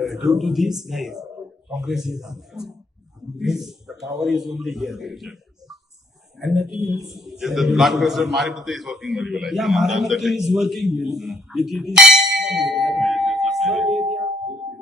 uh, due to these guys, Congress is. Means the power is only here. And nothing else. Yes, the block president Maripati is working very well. I Yeah, think. And then Maranatha the- is working well. It, it is slum area.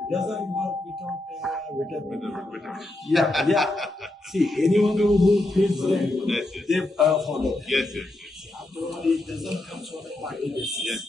Doesn't work without uh, vitamin. Yeah, yeah. See, anyone who, who feels them, Yes, yes. they uh, follow. Yes, yes, yes. After all, it doesn't come from a party basis. Yes,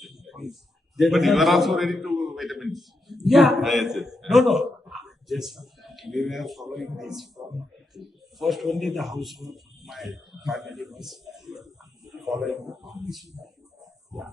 yes. They But you are also ready to vitamins. Yeah. Ah, Yes, yes. No, no. Just we were following this from first only the household. My family was following this. Yeah.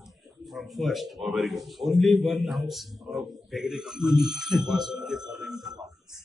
From first, Oh, very good. only one house of bakery company was only following the Congress.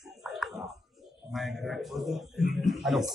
My grandfather, yes,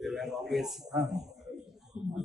they were always. Uh,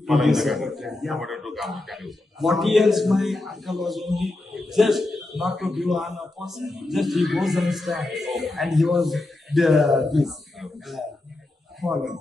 Following the Yes, government. sir. Yeah. Promoted to government, can you- 40 years my uncle was only just not to give an oppose, just he goes and stands and he was the this uh, following.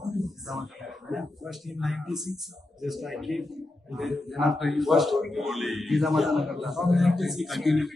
First in 96, just I came and then after he first from 96 continue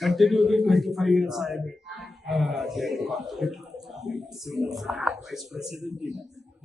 continually 25 years I am uh, there. So, Vice President in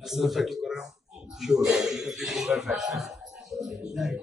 Asraf Tukaram. Sure. It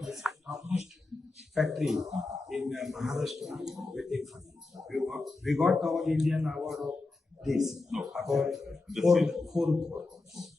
was almost factory in uh, Maharashtra waiting for me. We got, we got our Indian award of this, about four, four crores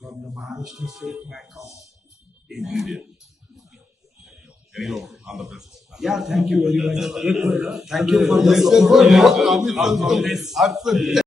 from the Maharashtra State Bank of India. Anyhow, all the best. Yeah, thank you very much. Thank you for the